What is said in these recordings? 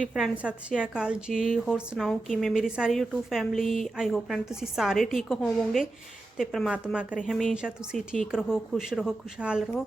ਜੀ ਫਰੈਂਡ ਸਤਿ ਸ਼੍ਰੀ ਅਕਾਲ ਜੀ। ਹੋਰ ਸੁਣਾਓ, ਕਿਵੇਂ? ਮੇਰੀ ਸਾਰੀ YouTube family I hope friend ਤੁਸੀਂ ਸਾਰੇ ਠੀਕ ਹੋਵੋਗੇ ਤੇ ਪ੍ਰਮਾਤਮਾ ਕਰੇ। ਹਮੇਸ਼ਾ ਤੁਸੀਂ ਠੀਕ ਰਹੋ, ਖੁਸ਼ ਰਹੋ, ਖੁਸ਼ਹਾਲ ਰਹੋ।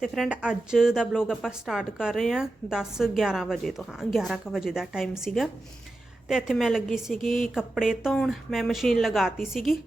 ਤੇ ਫਰੈਂਡ ਅੱਜ ਦਾ ਬਲੌਗ ਆਪਾਂ ਸਟਾਰਟ ਕਰ ਰਹੇ ਹਾਂ 10 11 ਵਜੇ ਤੋਂ। ਹਾਂ 11 ਕੁ ਵਜੇ ਦਾ ਟਾਈਮ ਸੀਗਾ। ਤੇ ਇੱਥੇ ਮੈਂ ਲੱਗੀ ਸੀਗੀ ਕੱਪੜੇ ਧੋਣ। ਮੈਂ ਮਸ਼ੀਨ ਲਗਾਤੀ ਸੀਗੀ।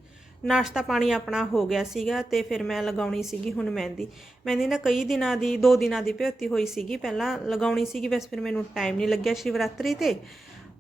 ਨਾਸ਼ਤਾ ਪਾਣੀ ਆਪਣਾ ਹੋ ਗਿਆ ਸੀਗਾ ਤੇ ਫਿਰ ਮੈਂ ਲਗਾਉਣੀ ਸੀਗੀ ਹੁਣ ਮਹਿੰਦੀ। ਮਹਿੰਦੀ ਨਾ ਕਈ ਦਿਨਾਂ ਦੀ, ਦੋ ਦਿਨਾਂ ਦੀ ਭਿਓਤੀ ਹੋਈ ਸੀਗੀ। ਪਹਿਲਾਂ ਲਗਾਉਣੀ ਸੀਗੀ ਬਸ ਫਿਰ ਮੈਨੂੰ ਟਾਈਮ ਨਹੀਂ ਲੱਗਿਆ ਸ਼ਿਵਰਾਤਰੀ ਤੇ।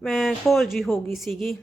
ਮੈਂ ਘੋਲ ਜੀ ਹੋ ਗਈ ਸੀਗੀ।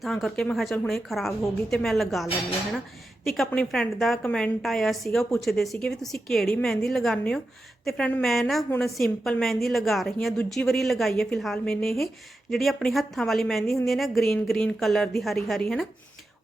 ਤਾਂ ਕਰਕੇ ਮੈਂ ਕਿਹਾ ਚਲ ਹੁਣ ਇਹ ਖਰਾਬ ਹੋ ਗਈ ਤੇ ਮੈਂ ਲਗਾ ਲੈਂਦੀ ਹਾਂ, ਹੈਨਾ। ਤੇ ਇੱਕ ਆਪਣੀ ਫਰੈਂਡ ਦਾ ਕਮੈਂਟ ਆਇਆ ਸੀਗਾ, ਉਹ ਪੁੱਛਦੇ ਸੀਗੇ ਵੀ ਤੁਸੀਂ ਕਿਹੜੀ ਮਹਿੰਦੀ ਲਗਾਉਂਦੇ ਹੋ? ਤੇ ਫਰੈਂਡ ਮੈਂ ਨਾ ਹੁਣ ਸਿੰਪਲ ਮਹਿੰਦੀ ਲਗਾ ਰਹੀ ਹਾਂ, ਦੂਜੀ ਵਾਰੀ ਲਗਾਈ ਹੈ ਫਿਲਹਾਲ ਮੈਨੇ ਇਹ। ਜਿਹੜੀ ਆਪਣੀ ਹੱਥਾਂ ਵਾਲੀ ਮਹਿੰਦੀ ਹੁੰਦੀ ਹੈ ਨਾ ਗ੍ਰੀਨ ਗ੍ਰੀਨ ਕਲਰ ਦੀ ਹਰੀ ਹਰੀ ਹੈਨਾ।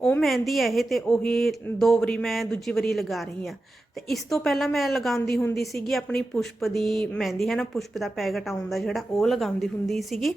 ਉਹ ਮਹਿੰਦੀ ਹੈ ਇਹ ਤੇ ਉਹੀ ਦੋ ਵਾਰੀ ਮੈਂ ਦੂਜੀ ਵਾਰੀ ਲਗਾ ਰਹੀ ਹਾਂ। ਤੇ ਇਸ ਤੋਂ ਪਹਿਲਾਂ ਮੈਂ ਲਗਾਉਂਦੀ ਹੁੰਦੀ ਸੀਗੀ ਆਪਣੀ ਪੁਸ਼ਪ ਦੀ ਮਹਿੰਦੀ, ਹੈ ਨਾ, ਪੁਸ਼ਪ ਦਾ ਪੈਕਟ ਆਉਂਦਾ ਜਿਹੜਾ ਉਹ ਲਗਾਉਂਦੀ ਹੁੰਦੀ ਸੀਗੀ।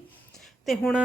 ਤੇ ਹੁਣ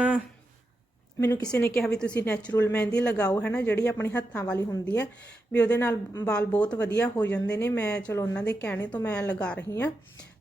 ਮੈਨੂੰ ਕਿਸੇ ਨੇ ਕਿਹਾ ਵੀ ਤੁਸੀਂ ਨੈਚੁਰਲ ਮਹਿੰਦੀ ਲਗਾਓ, ਹੈ ਨਾ, ਜਿਹੜੀ ਆਪਣੇ ਹੱਥਾਂ ਵਾਲੀ ਹੁੰਦੀ ਹੈ ਵੀ ਉਹਦੇ ਨਾਲ ਵਾਲ ਬਹੁਤ ਵਧੀਆ ਹੋ ਜਾਂਦੇ ਨੇ। ਮੈਂ, ਚਲੋ, ਉਹਨਾਂ ਦੇ ਕਹਿਣੇ ਤੋਂ ਮੈਂ ਲਗਾ ਰਹੀ ਹਾਂ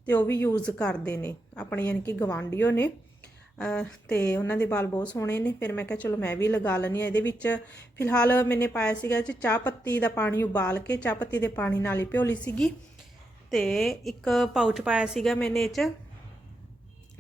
ਤੇ ਉਹ ਵੀ ਯੂਜ਼ ਕਰਦੇ ਨੇ, ਆਪਣੇ ਯਾਨੀ ਕਿ ਗਵਾਂਡੀਓ ਨੇ। ਤੇ ਉਹਨਾਂ ਦੇ ਵਾਲ ਬਹੁਤ ਸੋਹਣੇ ਨੇ। ਫਿਰ ਮੈਂ ਕਿਹਾ ਚਲੋ ਮੈਂ ਵੀ ਲਗਾ ਲੈਣੀ ਆ ਇਹਦੇ ਵਿੱਚ। ਫਿਲਹਾਲ ਮੈਨੇ ਪਾਇਆ ਸੀਗਾ ਚ ਚਾਹ ਪੱਤੀ ਦਾ ਪਾਣੀ ਉਬਾਲ ਕੇ ਚਾਹ ਪੱਤੀ ਦੇ ਪਾਣੀ ਨਾਲ ਹੀ ਭਿਓ ਲਈ ਸੀਗੀ। ਤੇ ਇੱਕ ਪਾਊਚ ਪਾਇਆ ਸੀਗਾ ਮੈਨੇ ਇਹ ਚ।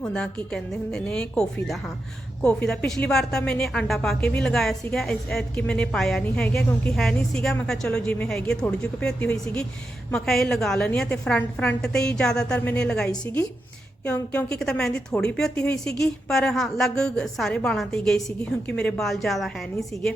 ਉਹਦਾ ਕੀ ਕਹਿੰਦੇ ਹੁੰਦੇ ਨੇ ਕੌਫੀ ਦਾ ਹਾਂ। ਕੌਫੀ ਦਾ ਪਿਛਲੀ ਵਾਰ ਤਾਂ ਮੈਨੇ ਅੰਡਾ ਪਾ ਕੇ ਵੀ ਲਗਾਇਆ ਸੀਗਾ। ਇਸ ਐਤਕੀ ਮੈਨੇ ਪਾਇਆ ਨਹੀਂ ਹੈਗਾ ਕਿਉਂਕਿ ਹੈ ਨਹੀਂ ਸੀਗਾ। ਮੈਂ ਕਿਹਾ ਚਲੋ ਜਿਵੇਂ ਹੈਗੀ ਹੈ, ਥੋੜੀ ਜਿਹੀ ਭੇਤੀ ਹੋਈ ਸੀਗੀ। ਮੈਂ ਕਿਹਾ ਇਹ ਲਗਾ ਲੈਣੀ ਆ ਤੇ ਫਰੰਟ ਫਰੰਟ ਤੇ ਹੀ ਜ਼ਿਆਦਾਤਰ ਮੈਨੇ ਲਗਾਈ ਸੀਗੀ। ਕਿਉਂ ਕਿਉਂਕਿ ਇੱਕ ਤਾਂ ਮਹਿੰਦੀ ਥੋੜੀ ਭੇਤੀ ਹੋਈ ਸੀਗੀ, ਪਰ ਹਾਂ ਲੱਗ ਸਾਰੇ ਬਾਲਾਂ ਤੇ ਹੀ ਗਈ ਸੀਗੀ, ਕਿਉਂਕਿ ਮੇਰੇ ਬਾਲ ਜ਼ਿਆਦਾ ਹੈ ਨਹੀਂ ਸੀਗੇ।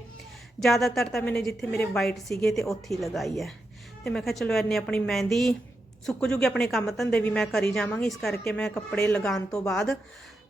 ਜ਼ਿਆਦਾਤਰ ਤਾਂ ਮੈਨੇ ਜਿੱਥੇ ਮੇਰੇ ਵਾਈਟ ਸੀਗੇ ਤੇ ਉੱਥੇ ਹੀ ਲਗਾਈ ਹੈ। ਤੇ ਮੈਂ ਕਿਹਾ ਚਲੋ ਐਨੇ ਆਪਣੀ ਮਹਿੰਦੀ ਸੁੱਕ ਜੂਗੀ ਆਪਣੇ ਕੰਮ ਧੰਦੇ ਵੀ ਮੈਂ ਕਰੀ ਜਾਵਾਂਗੀ, ਇਸ ਕਰਕੇ ਮੈਂ ਕੱਪੜੇ ਲਗਾਉਣ ਤੋਂ ਬਾਅਦ,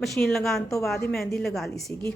ਮਸ਼ੀਨ ਲਗਾਉਣ ਤੋਂ ਬਾਅਦ ਹੀ ਮਹਿੰਦੀ ਲਗਾ ਲਈ ਸੀਗੀ।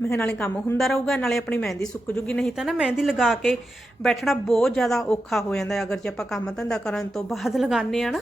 ਮੈਂ ਕਿਹਾ ਨਾਲੇ ਕੰਮ ਹੁੰਦਾ ਰਹੂਗਾ, ਨਾਲੇ ਆਪਣੀ ਮਹਿੰਦੀ ਸੁੱਕ ਜੂਗੀ, ਨਹੀਂ ਤਾਂ ਨਾ ਮਹਿੰਦੀ ਲਗਾ ਕੇ ਬੈਠਣਾ ਬਹੁਤ ਜ਼ਿਆਦਾ ਔਖਾ ਹੋ ਜਾਂਦਾ ਅਗਰ ਜੇ ਆਪਾਂ ਕੰਮ ਧੰਦਾ ਕਰਨ ਤੋਂ ਬਾਅਦ ਲਗਾਉਂਦੇ ਆ ਨਾ,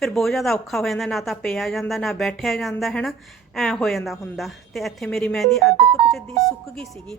ਫਿਰ ਬਹੁਤ ਜ਼ਿਆਦਾ ਔਖਾ ਹੋ ਜਾਂਦਾ, ਨਾ ਤਾਂ ਪਿਆ ਜਾਂਦਾ, ਨਾ ਬੈਠਿਆ ਜਾਂਦਾ, ਹੈ ਨਾ? ਐ ਹੋ ਜਾਂਦਾ ਹੁੰਦਾ। ਤੇ ਇੱਥੇ ਮੇਰੀ ਮਹਿੰਦੀ ਅੱਧ ਕੁ ਪਚੱਦੀ ਸੁੱਕ ਗਈ ਸੀਗੀ।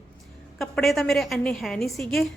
ਕੱਪੜੇ ਤਾਂ ਮੇਰੇ ਐਨੇ ਹੈ ਨਹੀਂ ਸੀਗੇ।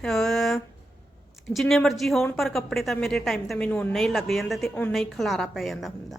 ਜਿੰਨੇ ਮਰਜ਼ੀ ਹੋਣ, ਪਰ ਕੱਪੜੇ ਤਾਂ ਮੇਰੇ ਟਾਈਮ ਤਾਂ ਮੈਨੂੰ ਓਨਾ ਹੀ ਲੱਗ ਜਾਂਦਾ ਤੇ ਉਨਾ ਹੀ ਖਲਾਰਾ ਪੈ ਜਾਂਦਾ ਹੁੰਦਾ।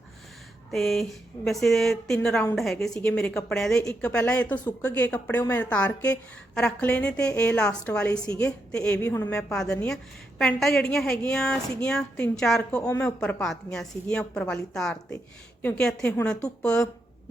ਤੇ ਵੈਸੇ ਤਿੰਨ ਰਾਉਂਡ ਹੈਗੇ ਸੀਗੇ ਮੇਰੇ ਕੱਪੜਿਆਂ ਦੇ। ਇੱਕ ਪਹਿਲਾਂ ਇਹ ਤੋਂ ਸੁੱਕ ਗਏ ਕੱਪੜੇ ਉਹ ਮੈਂ ਉਤਾਰ ਕੇ ਰੱਖ ਲਏ ਨੇ ਤੇ ਇਹ ਲਾਸਟ ਵਾਲੇ ਸੀਗੇ ਤੇ ਇਹ ਵੀ ਹੁਣ ਮੈਂ ਪਾ ਦਨੀ ਆ। ਪੈਂਟਾਂ ਜਿਹੜੀਆਂ ਹੈਗੀਆਂ ਸੀਗੀਆਂ ਤਿੰਨ ਚਾਰ ਕੁ ਉਹ ਮੈਂ ਉੱਪਰ ਪਾਤੀਆਂ ਸੀਗੀਆਂ ਉੱਪਰ ਵਾਲੀ ਤਾਰ ਤੇ। ਕਿਉਂਕਿ ਇੱਥੇ ਹੁਣ ਧੁੱਪ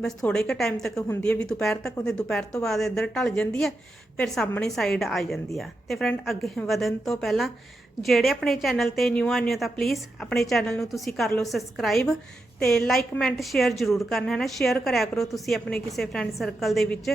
ਬਸ ਥੋੜੇ ਕੁ ਟਾਈਮ ਤੱਕ ਹੁੰਦੀ ਹੈ ਵੀ ਦੁਪਹਿਰ ਤੱਕ ਹੁੰਦੇ ਦੁਪਹਿਰ ਤੋਂ ਬਾਅਦ ਇੱਧਰ ਢਲ ਜਾਂਦੀ ਹੈ, ਫਿਰ ਸਾਹਮਣੇ ਸਾਈਡ ਆ ਜਾਂਦੀ ਆ। ਤੇ ਫਰੈਂਡ ਅੱਗੇ ਵਧਣ ਤੋਂ ਪਹਿਲਾਂ ਜਿਹੜੇ ਆਪਣੇ ਚੈਨਲ ਤੇ ਨਿਊ ਆਨੇ ਹੋ ਤਾਂ ਪਲੀਜ਼ ਆਪਣੇ ਚੈਨਲ ਨੂੰ ਤੁਸੀਂ ਕਰ ਲਓ ਸਬਸਕ੍ਰਾਈਬ ਤੇ ਲਾਈਕ ਕਮੈਂਟ ਸ਼ੇਅਰ ਜ਼ਰੂਰ ਕਰਨਾ, ਹੈ ਨਾ? ਸ਼ੇਅਰ ਕਰਿਆ ਕਰੋ ਤੁਸੀਂ ਆਪਣੇ ਕਿਸੇ ਫਰੈਂਡ ਸਰਕਲ ਦੇ ਵਿੱਚ।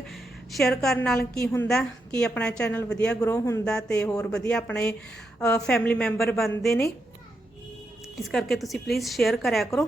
ਸ਼ੇਅਰ ਕਰਨ ਨਾਲ ਕੀ ਹੁੰਦਾ? ਕਿ ਆਪਣਾ ਚੈਨਲ ਵਧੀਆ ਗਰੋ ਹੁੰਦਾ ਤੇ ਹੋਰ ਵਧੀਆ ਆਪਣੇ ਫੈਮਿਲੀ ਮੈਂਬਰ ਬਣਦੇ ਨੇ? ਇਸ ਕਰਕੇ ਤੁਸੀਂ ਪਲੀਜ਼ ਸ਼ੇਅਰ ਕਰਿਆ ਕਰੋ।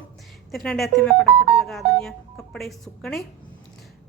ਤੇ ਫਰੈਂਡ ਇੱਥੇ ਮੈਂ ਫਟਾਫਟ ਲਗਾ ਦਿੰਦੀ ਆ ਕੱਪੜੇ ਸੁੱਕਣੇ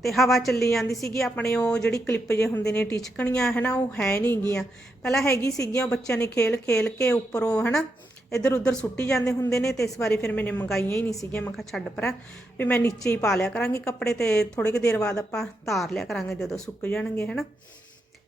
ਤੇ ਹਵਾ ਚੱਲੀ ਜਾਂਦੀ ਸੀਗੀ, ਆਪਣੇ ਉਹ ਜਿਹੜੀ ਕਲਿੱਪ ਜੇ ਹੁੰਦੇ ਨੇ ਟਿਚਕਣੀਆਂ ਹੈ ਨਾ ਉਹ ਹੈ ਨਹੀਂ ਗੀਆਂ। ਪਹਿਲਾਂ ਹੈਗੀ ਸੀਗੀਆਂ, ਉਹ ਬੱਚਿਆਂ ਨੇ ਖੇਲ ਖੇਲ ਕੇ ਉੱਪਰੋਂ ਹੈ ਨਾ ਇੱਧਰ ਉੱਧਰ ਸੁੱਟੀ ਜਾਂਦੇ ਹੁੰਦੇ ਨੇ ਤੇ ਇਸ ਵਾਰੀ ਫਿਰ ਮੈਨੇ ਮੰਗਾਈਆਂ ਹੀ ਨਹੀਂ ਸੀਗੀਆਂ। ਮੈਂ ਕਿਹਾ, ਛੱਡ ਪਰਾਂ ਵੀ ਮੈਂ ਨੀਚੇ ਹੀ ਪਾ ਲਿਆ ਕਰਾਂਗੀ ਕੱਪੜੇ ਤੇ ਥੋੜੇ ਕੁ ਦੇਰ ਬਾਅਦ ਆਪਾਂ ਤਾਰ ਲਿਆ ਕਰਾਂਗੇ ਜਦੋਂ ਸੁੱਕ ਜਾਣਗੇ ਹੈ ਨਾ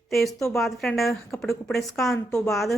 ਤੇ ਇਸ ਤੋਂ ਬਾਅਦ ਫਰੈਂਡ ਕੱਪੜੇ ਕੁਪੜੇ ਸੁਕਾਉਣ ਤੋਂ ਬਾਅਦ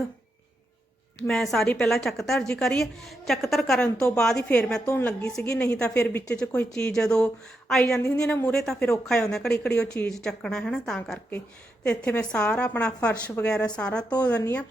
ਮੈਂ ਸਾਰੀ ਪਹਿਲਾਂ ਚੱਕ ਧਰਜੀ ਕਰੀਏ ਚੱਕ ਧਰ ਕਰਨ ਤੋਂ ਬਾਅਦ ਹੀ ਫੇਰ ਮੈਂ ਧੋਣ ਲੱਗੀ ਸੀਗੀ, ਨਹੀਂ ਤਾਂ ਫਿਰ ਵਿੱਚ 'ਚ ਕੋਈ ਚੀਜ਼ ਜਦੋਂ ਆਈ ਜਾਂਦੀ ਹੁੰਦੀ ਨਾ ਮੂਰੇ ਤਾਂ ਫਿਰ ਔਖਾ ਹੀ ਹੁੰਦਾ ਘੜੀ ਘੜੀ ਉਹ ਚੀਜ਼ ਚੱਕਣਾ, ਹੈ ਨਾ, ਤਾਂ ਕਰਕੇ। ਤੇ ਇੱਥੇ ਮੈਂ ਸਾਰਾ ਆਪਣਾ ਫਰਸ਼ ਵਗੈਰਾ ਸਾਰਾ ਧੋ ਦਿੰਦੀ ਆ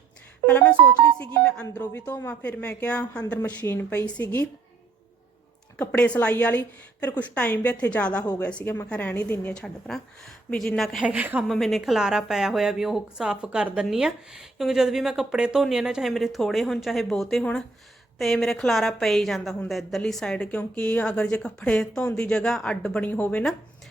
ਪਹਿਲਾਂ ਮੈਂ ਸੋਚ ਰਹੀ ਸੀਗੀ ਮੈਂ ਅੰਦਰੋਂ ਵੀ ਧੋਵਾਂ, ਫਿਰ ਮੈਂ ਕਿਹਾ ਅੰਦਰ ਮਸ਼ੀਨ ਪਈ ਸੀਗੀ। ਕੱਪੜੇ ਸਿਲਾਈ ਵਾਲੀ, ਫਿਰ ਕੁਝ ਟਾਈਮ ਵੀ ਇੱਥੇ ਜ਼ਿਆਦਾ ਹੋ ਗਿਆ ਸੀਗਾ। ਮੈਂ ਕਿਹਾ, ਰਹਿਣ ਹੀ ਦਿੰਨੀ ਆ, ਛੱਡ ਪਰਾਂ ਵੀ ਜਿੰਨਾ ਕੁ ਹੈਗਾ ਕੰਮ ਮੈਨੇ ਖਲਾਰਾ ਪਾਇਆ ਹੋਇਆ ਵੀ ਉਹ ਸਾਫ਼ ਕਰ ਦਿੰਨੀ ਆ। ਕਿਉਂਕਿ ਜਦ ਵੀ ਮੈਂ ਕੱਪੜੇ ਧੋਨੀ ਆ ਨਾ, ਚਾਹੇ ਮੇਰੇ ਥੋੜੇ ਹੋਣ, ਚਾਹੇ ਬਹੁਤੇ ਹੋਣ, ਤੇ ਮੇਰੇ ਖਲਾਰਾ ਪੈ ਹੀ ਜਾਂਦਾ ਹੁੰਦਾ ਇੱਧਰਲੀ ਸਾਈਡ ਕਿਉਂਕਿ ਅਗਰ ਜੇ ਕੱਪੜੇ ਧੋਣ ਦੀ ਜਗ੍ਹਾ ਅੱਡ ਬਣੀ ਹੋਵੇ ਨਾ,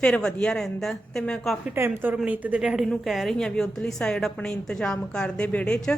ਫਿਰ ਵਧੀਆ ਰਹਿੰਦਾ। ਤੇ ਮੈਂ ਕਾਫੀ ਟਾਈਮ ਤੋਂ ਰਮਨੀਤ ਦੇ ਡੈਡੀ ਨੂੰ ਕਹਿ ਰਹੀ ਹਾਂ ਵੀ ਉਧਰਲੀ ਸਾਈਡ ਆਪਣੇ ਇੰਤਜ਼ਾਮ ਕਰਦੇ ਵਿਹੜੇ 'ਚ।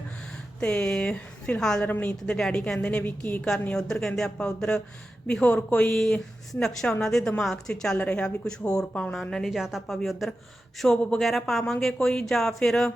ਤੇ ਫਿਲਹਾਲ ਰਮਨੀਤ ਦੇ ਡੈਡੀ ਕਹਿੰਦੇ ਨੇ ਵੀ ਕੀ ਕਰਨੀ ਆ, ਉਧਰ ਕਹਿੰਦੇ ਆਪਾਂ ਉਧਰ ਵੀ ਹੋਰ ਕੋਈ ਨਕਸ਼ਾ ਉਹਨਾਂ ਦੇ ਦਿਮਾਗ 'ਚ ਚੱਲ ਰਿਹਾ ਵੀ ਕੁਝ ਹੋਰ ਪਾਉਣਾ ਉਹਨਾਂ ਨੇ, ਜਾਂ ਤਾਂ ਆਪਾਂ ਵੀ ਉਧਰ ਸ਼ੋਪ ਵਗੈਰਾ ਪਾਵਾਂਗੇ ਕੋਈ, ਜਾਂ ਫਿਰ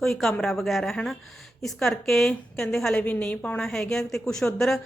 ਕੋਈ ਕਮਰਾ ਵਗੈਰਾ ਹੈ ਨਾ ਇਸ ਕਰਕੇ ਕਹਿੰਦੇ ਹਲੇ ਵੀ ਨਹੀਂ ਪਾਉਣਾ ਹੈਗਾ ਤੇ ਕੁਝ ਉਧਰ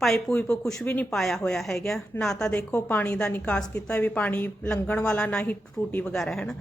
ਪਾਈਪ ਪੂਈਪ ਕੁਝ ਵੀ ਨਹੀਂ ਪਾਇਆ ਹੋਇਆ ਹੈਗਾ। ਨਾ ਤਾਂ ਦੇਖੋ ਪਾਣੀ ਦਾ ਨਿਕਾਸ ਕੀਤਾ ਵੀ ਪਾਣੀ ਲੰਘਣ ਵਾਲਾ, ਨਾ ਹੀ ਟੂਟੀ ਵਗੈਰਾ ਹੈ ਨਾ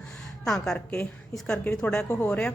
ਤਾਂ ਕਰਕੇ, ਇਸ ਕਰਕੇ ਵੀ ਥੋੜਾ ਕੁ ਹੋ ਰਿਹਾ।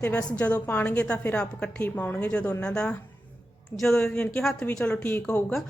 ਤੇ ਬਸ ਜਦੋਂ ਪਾਣਗੇ ਤਾਂ ਫਿਰ ਆਪ ਇਕੱਠੀ ਪਾਉਣਗੇ, ਜਦੋਂ ਉਹਨਾਂ ਦਾ, ਜਦੋਂ ਯਾਨੀ ਕਿ ਹੱਥ ਵੀ ਚਲੋ ਠੀਕ ਹੋਊਗਾ,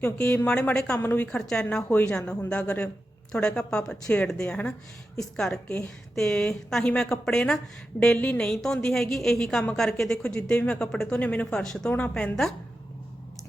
ਕਿਉਂਕਿ ਮਾੜੇ ਮਾੜੇ ਕੰਮ ਨੂੰ ਵੀ ਖਰਚਾ ਇੰਨਾ ਹੋ ਹੀ ਜਾਂਦਾ ਹੁੰਦਾ, ਅਗਰ ਥੋੜਾ ਜਿਹਾ ਆਪਾਂ ਛੇੜਦੇ ਆ, ਹਨਾ, ਇਸ ਕਰਕੇ। ਤੇ ਤਾਂ ਹੀ ਮੈਂ ਕੱਪੜੇ ਨਾ ਡੇਲੀ ਨਹੀਂ ਧੋਂਦੀ ਹੈਗੀ, ਇਹੀ ਕੰਮ ਕਰਕੇ ਦੇਖੋ ਜਿੱਦੇ ਵੀ ਮੈਂ ਕੱਪੜੇ ਧੋਨੇ ਮੈਨੂੰ ਫਰਸ਼ ਧੋਣਾ ਪੈਂਦਾ।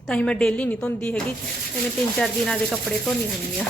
ਤਾਂ ਹੀ ਮੈਂ ਡੇਲੀ ਨਹੀਂ ਧੋਂਦੀ ਹੈਗੀ। ਤੇ ਮੈਂ ਤਿੰਨ ਚਾਰ ਦਿਨਾਂ ਦੇ ਕੱਪੜੇ ਧੋਣੀ ਹੁੰਦੀ ਆ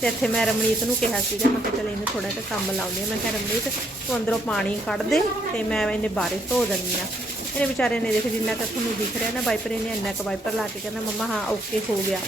ਤੇ ਇੱਥੇ ਮੈਂ ਰਮਣੀਤ ਨੂੰ ਕਿਹਾ ਸੀਗਾ, ਮੈਂ ਕਿਹਾ ਚਲ ਇਹਨੂੰ ਥੋੜਾ ਜਿਹਾ ਕੰਮ ਲਾਉਂਦੀ ਆ ਮੈਂ ਕਿਹਾ ਰਮਣੀਤ ਤੂੰ ਅੰਦਰੋਂ ਪਾਣੀ ਕੱਢ ਦੇ ਤੇ ਮੈਂ ਇਹਨੇ ਬਾਹਰੇ ਧੋ ਦਿੰਦੀ ਆ ਇਹਨੇ ਵਿਚਾਰੇ ਨੇ ਦੇਖ ਜਿੰਨਾ ਕੁ ਤੁਹਾਨੂੰ ਦਿਖ ਰਿਹਾ ਨਾ ਵਾਈਪਰ, ਇਹਨੇ ਇੰਨਾ ਕੁ ਵਾਈਪਰ ਲਾ ਕੇ ਕਹਿੰਦਾ ਮੰਮਾ, ਹਾਂ ਓਕੇ ਹੋ ਗਿਆ।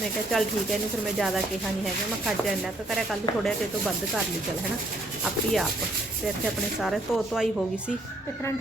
ਮੈਂ ਕਿਹਾ, ਚੱਲ ਠੀਕ ਹੈ, ਇਹਨੂੰ ਫਿਰ ਮੈਂ ਜ਼ਿਆਦਾ ਕਿਹਾ ਨਹੀਂ ਹੈਗਾ। ਮੈਂ ਖੱਜ ਇੰਨਾ ਕੁ ਕਰਿਆ ਕੱਲ ਥੋੜਾ ਜਿਹਾ ਤੋਂ ਵੱਧ ਕਰ ਲਈ, ਚੱਲ, ਹੈਨਾ? ਆਪੀ ਆਪ। ਤੇ ਇੱਥੇ ਆਪਣੇ ਸਾਰੇ ਧੋ ਧੁਆਈ ਹੋ ਗਈ ਸੀ। ਤੇ ਫਰੈਂਡ,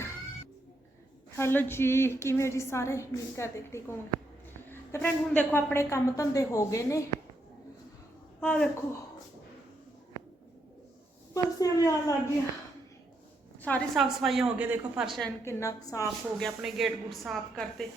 ਹੈਲੋ ਜੀ, ਕਿਵੇਂ ਜੀ ਸਾਰੇ? ਉਮੀਦ ਕਰਦੇ ਠੀਕ ਹੋਵੋਗੇ? ਤੇ ਫਰੈਂਡ ਹੁਣ ਦੇਖੋ ਆਪਣੇ ਕੰਮ ਧੰਦੇ ਹੋ ਗਏ ਨੇ। ਆ ਦੇਖੋ ਬਸ ਇਹ ਆ ਲੱਗ ਗਿਆ। ਸਾਰੀ ਸਾਫ਼ ਸਫਾਈਆਂ ਹੋ ਗਏ ਦੇਖੋ ਫਰਸ਼ ਐਨ ਕਿੰਨਾ ਸਾਫ਼ ਹੋ ਗਿਆ। ਆਪਣੇ ਗੇਟ ਗੁੱਟ ਸਾਫ਼ ਕਰਤੇ।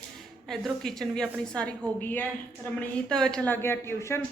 ਇਧਰੋਂ ਕਿਚਨ ਵੀ ਆਪਣੀ ਸਾਰੀ ਹੋ ਗਈ ਹੈ ਰਮਣੀਤ ਚਲਾ ਗਿਆ ਟਿਊਸ਼ਨ।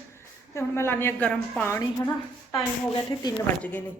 ਤੇ ਹੁਣ ਮੈਂ ਲਾਣੀ ਆ ਗਰਮ ਪਾਣੀ, ਹਨਾ? ਟਾਈਮ ਹੋ ਗਿਆ ਇੱਥੇ 3 ਵੱਜ ਗਏ ਨੇ।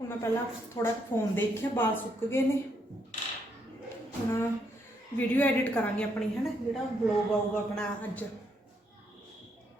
ਹੁਣ ਮੈਂ ਪਹਿਲਾਂ ਥੋੜਾ ਫੋਨ ਦੇਖਿਆ। ਬਾਲ ਸੁੱਕ ਗਏ ਨੇ। ਹੁਣ ਵੀਡੀਓ ਐਡਿਟ ਕਰਾਂਗੇ ਆਪਣੀ ਹੈ ਨਾ ਜਿਹੜਾ ਵਲੌਗ ਆਊਗਾ ਆਪਣਾ ਅੱਜ।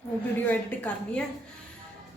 ਉਹ ਵੀਡੀਓ ਐਡਿਟ ਕਰਨੀ ਹੈ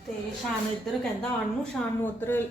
ਤੇ ਸ਼ਾਨ ਇੱਧਰ ਕਹਿੰਦਾ, ਆਉਣ ਨੂੰ ਸ਼ਾਮ ਨੂੰ ਉੱਧਰ।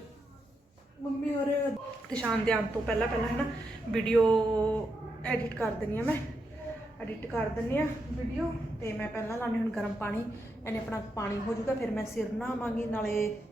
ਮੰਮੀ ਹੋਰ ਤੇ ਸ਼ਾਨ ਦੇ ਆਉਣ ਤੋਂ ਪਹਿਲਾਂ ਪਹਿਲਾਂ ਹੈ ਨਾ ਵੀਡੀਓ ਐਡਿਟ ਕਰ ਦਿੰਨੀ ਆ ਮੈਂ। ਐਡਿਟ ਕਰ ਦਿੰਨੀ ਆ ਵੀਡੀਓ ਤੇ ਮੈਂ ਪਹਿਲਾਂ ਲਾਣੀ ਹੁਣ ਗਰਮ ਪਾਣੀ। ਇਹਨੇ ਆਪਣਾ ਪਾਣੀ ਹੋ ਜਾਊਗਾ, ਫਿਰ ਮੈਂ ਸਿਰ ਨਹਾਵਾਂਗੀ, ਨਾਲੇ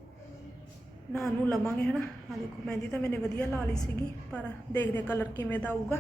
ਨਹਾ ਨੂੰ ਲਵਾਂਗੇ, ਹਨਾ। ਆ ਦੇਖੋ, ਮਹਿੰਦੀ ਤਾਂ ਮੈਨੇ ਵਧੀਆ ਲਾ ਲਈ ਸੀਗੀ, ਪਰ ਦੇਖਦੇ ਕਲਰ ਕਿਵੇਂ ਦਾ ਆਊਗਾ।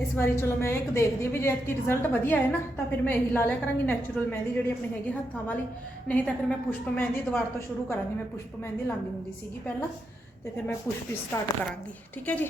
ਇਸ ਵਾਰੀ ਚਲੋ ਮੈਂ ਇੱਕ ਦੇਖਦੀ ਹਾਂ ਵੀ ਜੇ ਐਤਕੀ ਰਿਜ਼ਲਟ ਵਧੀਆ ਹੈ ਨਾ, ਤਾਂ ਫਿਰ ਮੈਂ ਇਹੀ ਲਾ ਲਿਆ ਕਰਾਂਗੀ ਨੈਚੁਰਲ ਮਹਿੰਦੀ ਜਿਹੜੀ ਆਪਣੀ ਹੈਗੀ ਹੱਥਾਂ ਵਾਲੀ। ਨਹੀਂ ਤਾਂ ਫਿਰ ਮੈਂ ਪੁਸ਼ਪ ਮਹਿੰਦੀ ਦੁਬਾਰ ਤੋਂ ਸ਼ੁਰੂ ਕਰਾਂਗੀ, ਮੈਂ ਪੁਸ਼ਪ ਮਹਿੰਦੀ ਲਾਉਂਦੀ ਹੁੰਦੀ ਸੀਗੀ ਪਹਿਲਾਂ, ਤੇ ਫਿਰ ਮੈਂ ਪੁਸ਼ਪ ਹੀ ਸਟਾਰਟ ਕਰਾਂਗੀ। ਠੀਕ ਹੈ ਜੀ?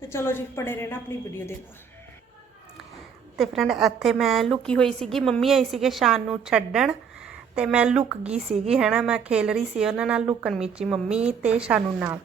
ਤੇ ਚਲੋ ਜੀ, ਪੜੇ ਰਹਿਣਾ ਆਪਣੀ ਵੀਡੀਓ ਦੇਖੋ ਤੇ ਫਰੈਂਡ ਇੱਥੇ ਮੈਂ ਲੁਕੀ ਹੋਈ ਸੀਗੀ, ਮੰਮੀ ਆਈ ਸੀਗੇ ਸ਼ਾਨ ਨੂੰ ਛੱਡਣ, ਤੇ ਮੈਂ ਲੁਕ ਗਈ ਸੀਗੀ, ਹੈਨਾ, ਮੈਂ ਖੇਲ ਰਹੀ ਸੀ, ਉਹਨਾਂ ਨਾਲ ਲੁਕਣ ਮਿੱਚੀ ਮੰਮੀ ਤੇ ਸ਼ਾਨੂ ਨਾਲ।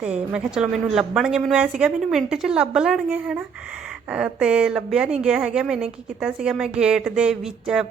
ਤੇ ਮੈਂ ਕਿਹਾ ਚਲੋ ਮੈਨੂੰ ਲੱਭਣਗੇ, ਮੈਨੂੰ ਐ ਸੀਗਾ ਮੈਨੂੰ ਮਿੰਟ 'ਚ ਲੱਭ ਲੈਣਗੇ, ਹੈਨਾ? ਅਹ ਤੇ ਲੱਭਿਆ ਨਹੀਂ ਗਿਆ ਹੈਗਾ, ਮੈਨੇ ਕੀ ਕੀਤਾ ਸੀਗਾ, ਮੈਂ ਗੇਟ ਦੇ ਵਿੱਚ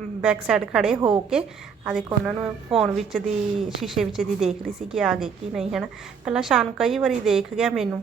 ਬੈਕ ਸਾਈਡ ਖੜੇ ਹੋ ਕੇ ਆ ਦੇਖੋ ਉਹਨਾਂ ਨੂੰ ਫੋਨ ਵਿੱਚ ਦੀ, ਸ਼ੀਸ਼ੇ ਵਿੱਚ ਦੀ ਦੇਖ ਰਹੀ ਸੀ ਕਿ ਆ ਗਏ ਕਿ ਨਹੀਂ, ਹੈਨਾ? ਪਹਿਲਾਂ ਸ਼ਾਨ ਕਈ ਵਾਰੀ ਦੇਖ ਗਿਆ ਮੈਨੂੰ।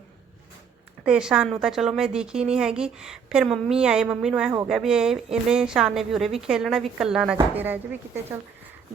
ਤੇ ਸ਼ਾਨ ਨੂੰ ਤਾਂ ਚਲੋ ਮੈਂ ਦਿਖੀ ਨਹੀਂ ਹੈਗੀ, ਫਿਰ ਮੰਮੀ ਆਏ, ਮੰਮੀ ਨੂੰ ਐ ਹੋ ਗਿਆ ਵੀ ਇਹ, ਇਹਨੇ ਸ਼ਾਨ ਨੇ ਵੀ ਉਰੇ ਵੀ ਖੇਲਣਾ, ਵੀ ਇਕੱਲਾ ਨਾ ਕਿਤੇ ਰਹਿ ਜਾਵੇ, ਕਿਤੇ ਚਲ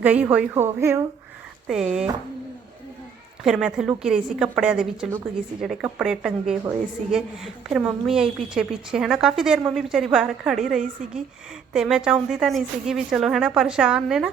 ਗਈ ਹੋਈ ਹੋਵੇ ਉਹ। ਤੇ ਫਿਰ ਮੈਂ ਇੱਥੇ ਲੁਕੀ ਰਹੀ ਸੀ, ਕੱਪੜਿਆਂ ਦੇ ਵਿੱਚ ਲੁਕ ਗਈ ਸੀ, ਜਿਹੜੇ ਕੱਪੜੇ ਟੰਗੇ ਹੋਏ ਸੀਗੇ। ਫਿਰ ਮੰਮੀ ਆਈ ਪਿੱਛੇ ਪਿੱਛੇ ਹੈ ਨਾ ਕਾਫੀ ਦੇਰ ਮੰਮੀ ਵਿਚਾਰੀ ਬਾਹਰ ਖੜੀ ਰਹੀ ਸੀਗੀ ਤੇ ਮੈਂ ਚਾਹੁੰਦੀ ਤਾਂ ਨਹੀਂ ਸੀਗੀ ਵੀ ਚਲੋ ਹੈ ਨਾ ਪਰੇਸ਼ਾਨ ਨੇ ਨਾ,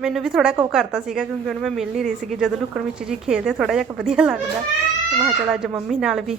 ਮੈਨੂੰ ਵੀ ਥੋੜਾ ਕੋ ਕਰਤਾ ਸੀਗਾ ਕਿਉਂਕਿ ਉਹਨੂੰ ਮੈਂ ਮਿਲ ਨਹੀਂ ਰਹੀ ਸੀਗੀ। ਜਦੋਂ ਲੁਕਣ ਵਿੱਚ ਜੀ ਖੇਲਦੇ ਥੋੜਾ ਜਿਹਾ ਵਧੀਆ ਲੱਗਦਾ। ਤੇ ਮੈਂ ਚਲ ਅੱਜ ਮੰਮੀ ਨਾਲ ਵੀ।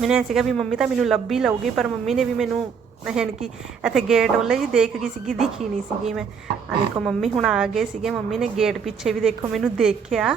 ਮੈਨੂੰ ਐ ਸੀਗਾ ਵੀ ਮੰਮੀ ਤਾਂ ਮੈਨੂੰ ਲੱਭ ਹੀ ਲਊਗੀ, ਪਰ ਮੰਮੀ ਨੇ ਵੀ ਮੈਨੂੰ ਹੈਨ ਕਿ ਇੱਥੇ ਗੇਟ ਉਹਲੇ ਜੀ ਦੇਖ ਗਈ ਸੀਗੀ, ਦਿਖੀ ਨਹੀਂ ਸੀਗੀ ਮੈਂ। ਆ ਦੇਖੋ, ਮੰਮੀ ਹੁਣ ਆ ਗਏ ਸੀਗੇ। ਮੰਮੀ ਨੇ ਗੇਟ ਪਿੱਛੇ ਵੀ ਦੇਖੋ, ਮੈਨੂੰ ਦੇਖਿਆ।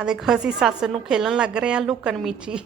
ਆ ਦੇਖੋ ਅਸੀਂ ਸੱਸ ਨੂੰ ਖੇਲਣ ਲੱਗ ਰਹੇ ਆ ਲੁਕਣ ਮੀਚੀ।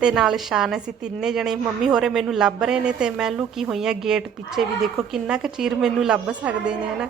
ਤੇ ਨਾਲ ਸ਼ਾਨ ਅਸੀਂ ਤਿੰਨੇ ਜਣੇ ਮੰਮੀ ਹੋਰੇ ਮੈਨੂੰ ਲੱਭ ਰਹੇ ਨੇ ਤੇ ਮੈਂ ਲੁਕੀ ਹੋਈ ਆ ਗੇਟ ਪਿੱਛੇ ਵੀ। ਦੇਖੋ ਕਿੰਨਾ ਕੁ ਚੀਰ ਮੈਨੂੰ ਲੱਭ ਸਕਦੇ ਨੇ ਹਨਾ?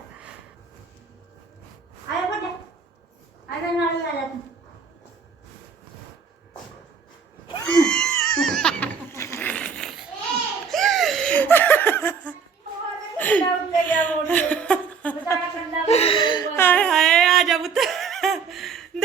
ਆਇਆ ਬੱਡਾ ਆਇਆ ਨਾਲ ਆ ਜਾ ਤੂੰ। ਉੱਤੇ ਗਿਆ ਮੋੜ ਬਤਾਇਆ ਕੰਡਾ ਹਾਏ ਹਾਏ ਆ ਜਾ ਪੁੱਤ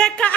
ਦੇਖਾ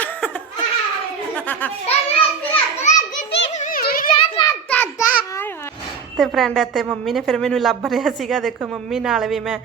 ਤੇ ਫਰੈਂਡ ਇੱਥੇ ਮੰਮੀ ਨੇ ਫਿਰ ਮੈਨੂੰ ਲੱਭ ਰਿਹਾ ਸੀਗਾ। ਦੇਖੋ ਮੰਮੀ ਨਾਲ ਵੀ ਮੈਂ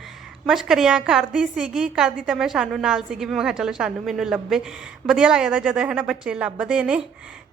ਮਸ਼ਕਰੀਆਂ ਕਰਦੀ ਸੀਗੀ, ਕਰਦੀ ਤਾਂ ਮੈਂ ਸ਼ਾਨੂ ਨਾਲ ਸੀਗੀ ਵੀ ਮੈਂ ਕਿਹਾ ਚਲੋ ਸ਼ਾਨੂ ਮੈਨੂੰ ਲੱਭੇ। ਵਧੀਆ ਲੱਗਦਾ ਜਦੋਂ ਹੈ ਨਾ ਬੱਚੇ ਲੱਭਦੇ ਨੇ।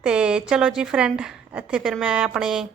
ਤੇ ਚਲੋ ਜੀ ਫਰੈਂਡ ਇੱਥੇ ਫਿਰ ਮੈਂ ਆਪਣੇ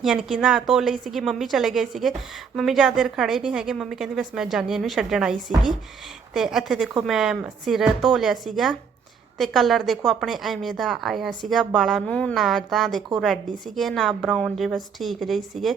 ਯਾਨੀ ਕਿ ਨਾ ਧੋ ਲਈ ਸੀਗੀ, ਮੰਮੀ ਚਲੇ ਗਏ ਸੀਗੇ। ਮੰਮੀ ਜ਼ਿਆਦਾ ਦੇਰ ਖੜੇ ਨਹੀਂ ਹੈਗੇ। ਮੰਮੀ ਕਹਿੰਦੀ, ਬਸ ਮੈਂ ਜਾਨੀ ਇਹਨੂੰ ਛੱਡਣ ਆਈ ਸੀਗੀ। ਤੇ ਇੱਥੇ ਦੇਖੋ ਮੈਂ ਸਿਰ ਧੋ ਲਿਆ ਸੀਗਾ ਤੇ ਕਲਰ ਦੇਖੋ ਆਪਣੇ ਐਵੇਂ ਦਾ ਆਇਆ ਸੀਗਾ। ਬਾਲਾਂ ਨੂੰ ਨਾ ਤਾਂ ਦੇਖੋ ਰੈੱਡ ਹੀ ਸੀਗੇ, ਨਾ ਬਰਾਊਨ ਜੇ ਬਸ ਠੀਕ ਜਿਹੇ ਸੀਗੇ।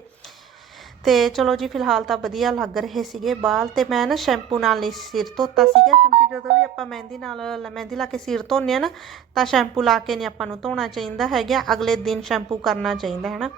ਤੇ ਚਲੋ ਜੀ, ਫਿਲਹਾਲ ਤਾਂ ਵਧੀਆ ਲੱਗ ਰਹੇ ਸੀਗੇ ਬਾਲ ਤੇ ਮੈਂ ਨਾ ਸ਼ੈਂਪੂ ਨਾਲ ਨਹੀਂ ਸਿਰ ਧੋਤਾ ਸੀਗਾ, ਕਿਉਂਕਿ ਜਦੋਂ ਵੀ ਆਪਾਂ ਮਹਿੰਦੀ ਨਾਲ ਮਹਿੰਦੀ ਲਾ ਕੇ ਸਿਰ ਧੋਨੇ ਆ ਨਾ, ਤਾਂ ਸ਼ੈਂਪੂ ਲਾ ਕੇ ਨਹੀਂ ਆਪਾਂ ਨੂੰ ਧੋਣਾ ਚਾਹੀਦਾ ਹੈਗਾ। ਅਗਲੇ ਦਿਨ ਸ਼ੈਂਪੂ ਕਰਨਾ ਚਾਹੀਦਾ ਹੈ ਨਾ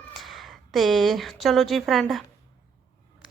ਤੇ ਚਲੋ ਜੀ ਫਰੈਂਡ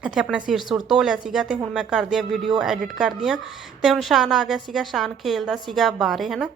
ਇੱਥੇ ਆਪਣਾ ਸਿਰ ਸੁਰ ਧੋ ਲਿਆ ਸੀਗਾ ਤੇ ਹੁਣ ਮੈਂ ਕਰਦੀ ਆ ਵੀਡੀਓ ਐਡਿਟ ਕਰਦੀ ਆ ਤੇ ਹੁਣ ਸ਼ਾਨ ਆ ਗਿਆ ਸੀਗਾ, ਸ਼ਾਨ ਖੇਲਦਾ ਸੀਗਾ ਬਾਹਰੇ, ਹਨਾ?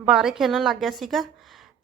ਬਾਹਰੇ ਖੇਲਣ ਲੱਗ ਗਿਆ ਸੀਗਾ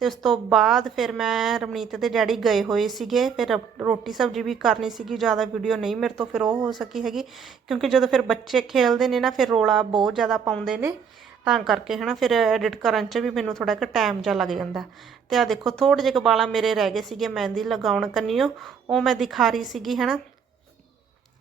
ਤੇ ਉਸ ਤੋਂ ਬਾਅਦ ਫਿਰ ਮੈਂ ਰਮਨੀਤ ਦੇ ਡੈਡੀ ਗਏ ਹੋਏ ਸੀਗੇ। ਫਿਰ ਰੋਟੀ ਸਬਜ਼ੀ ਵੀ ਕਰਨੀ ਸੀਗੀ, ਜ਼ਿਆਦਾ ਵੀਡੀਓ ਨਹੀਂ ਮੇਰੇ ਤੋਂ ਫਿਰ ਉਹ ਹੋ ਸਕੀ ਹੈਗੀ। ਕਿਉਂਕਿ ਜਦੋਂ ਫਿਰ ਬੱਚੇ ਖੇਲਦੇ ਨੇ ਨਾ, ਫਿਰ ਰੋਲਾ ਬਹੁਤ ਜ਼ਿਆਦਾ ਪਾਉਂਦੇ ਨੇ। ਤਾਂ ਕਰਕੇ ਹਨਾ, ਫਿਰ ਐਡਿਟ ਕਰਨ 'ਚ ਵੀ ਮੈਨੂੰ ਥੋੜਾ ਕੁ ਟਾਈਮ ਜਿਹਾ ਲੱਗ ਜਾਂਦਾ। ਤੇ ਆ ਦੇਖੋ ਥੋੜੇ ਜਿਹੇ ਕੁ ਮੇਰੇ ਰਹਿ ਗਏ ਸੀਗੇ, ਮਹਿੰਦੀ ਲਗਾਉਣ ਕੰਨੀਓ, ਉਹ ਮੈਂ ਦਿਖਾ ਰਹੀ ਸੀਗੀ ਹਨਾ।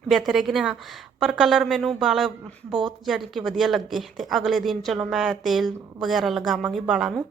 ਵੀ ਇੱਥੇ ਰਹਿ ਗਏ ਨੇ, ਹਾਂ। ਪਰ ਕਲਰ ਮੈਨੂੰ ਵਾਲ ਬਹੁਤ ਜਾਨੀ ਕਿ ਵਧੀਆ ਲੱਗੇ। ਤੇ ਅਗਲੇ ਦਿਨ ਚਲੋ ਮੈਂ ਤੇਲ ਵਗੈਰਾ ਲਗਾਵਾਂਗੀ ਵਾਲਾਂ ਨੂੰ,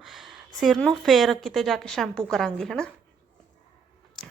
ਸਿਰ ਨੂੰ, ਫੇਰ ਕਿਤੇ ਜਾ ਕੇ ਸ਼ੈਂਪੂ ਕਰਾਂਗੀ ਹਨਾ।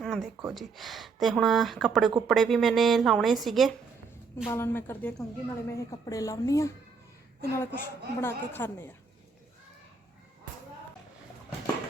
ਹਾਂ ਦੇਖੋ ਜੀ। ਤੇ ਹੁਣ ਕੱਪੜੇ ਕੁੱਪੜੇ ਵੀ ਮੈਨੇ ਲਾਉਣੇ ਸੀਗੇ। ਬਾਲਾਂ ਨੂੰ ਮੈਂ ਕਰਦੀ ਆ ਕੰਗੀ ਨਾਲੇ ਮੈਂ ਇਹ ਕੱਪੜੇ ਲਾਉਣੀ ਆ ਤੇ ਨਾਲੇ ਕੁਝ ਬਣਾ ਕੇ ਖਾਂਦੇ ਆ।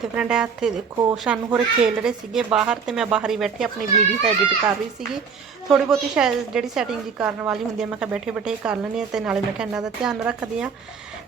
ਤੇ ਫਰੈਂਡ ਇੱਥੇ ਦੇਖੋ, ਸ਼ਾਨੂ ਹੋਰ ਖੇਲ ਰਹੇ ਸੀਗੇ ਬਾਹਰ ਤੇ ਮੈਂ ਬਾਹਰ ਹੀ ਬੈਠੀ ਆਪਣੀ ਵੀਡੀਓ ਐਡਿਟ ਕਰ ਰਹੀ ਸੀਗੀ। ਥੋੜੀ ਬਹੁਤੀ ਸ਼ਾਇਦ ਜਿਹੜੀ ਸੈਟਿੰਗ ਜੀ ਕਰਨ ਵਾਲੀ ਹੁੰਦੀ ਹੈ ਮੈਂ ਕਿਹਾ ਬੈਠੇ ਬੈਠੇ ਕਰ ਲੈਣੀ ਹੈ ਤੇ ਨਾਲੇ ਮੈਂ ਕਿਹਾ ਇਹਨਾਂ ਦਾ ਧਿਆਨ ਰੱਖਦੀ ਆ।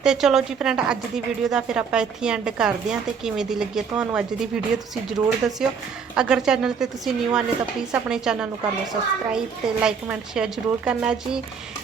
ਤੇ ਚਲੋ ਜੀ ਫਰੈਂਡ ਅੱਜ ਦੀ ਵੀਡੀਓ ਦਾ ਫਿਰ ਆਪਾਂ ਇੱਥੇ ਐਂਡ ਕਰਦੇ ਹਾਂ ਤੇ ਕਿਵੇਂ ਦੀ ਲੱਗੀ ਹੈ ਤੁਹਾਨੂੰ ਅੱਜ ਦੀ ਵੀਡੀਓ ਤੁਸੀਂ ਜਰੂਰ ਦੱਸਿਓ। ਅਗਰ ਚੈਨਲ ਤੇ ਤੁਸੀਂ ਨਿਊ ਆਨੇ ਤਾਂ ਪਲੀਜ਼ ਆਪਣੇ ਚੈਨਲ ਨੂੰ ਕਰ ਲਓ ਸਬਸਕ੍ਰਾਈਬ ਤੇ ਲਾਈਕ ਕਮੈਂਟ ਸ਼ੇਅਰ ਜਰੂਰ ਕਰਨਾ ਜੀ।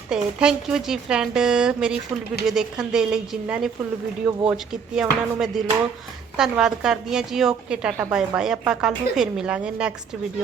ਤੇ ਥੈਂਕ ਯੂ ਜੀ ਫਰੈਂਡ ਮੇਰੀ ਫੁੱਲ ਵੀਡੀਓ ਦੇਖਣ ਦੇ ਲਈ ਜਿਨ੍ਹਾਂ ਨੇ ਫੁੱਲ ਵੀਡੀਓ ਵਾਚ ਕੀਤੀ ਹੈ ਉਹਨਾਂ ਨੂੰ ਮੈਂ ਦਿਲੋਂ ਧੰਨਵਾਦ ਕਰਦੀ ਹਾਂ ਜੀ। ਓਕੇ, ਟਾਟਾ ਬਾਏ ਬਾਏ ਆਪਾਂ ਕੱਲ ਨੂੰ ਫਿਰ ਮਿਲਾਂਗੇ ਨੈਕਸਟ ਵੀਡੀਓ